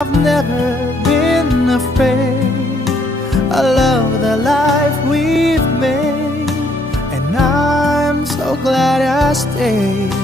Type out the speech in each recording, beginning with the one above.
I've never been afraid. I love the life we've made, and I'm so glad I stayed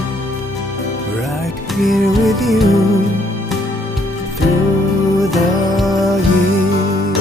right here with you through the years.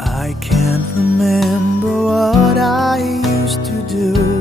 I can't remember what I used to do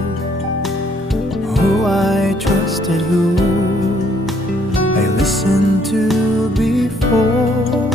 trusted, who I listened to before.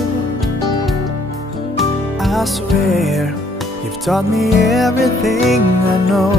I swear you've taught me everything I know.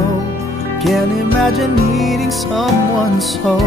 Can't imagine needing someone so.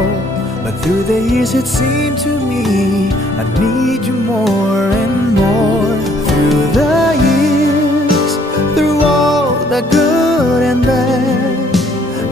But through the years, it seemed to me I need you more and more. Through the years, through all the good and bad.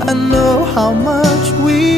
I know how much we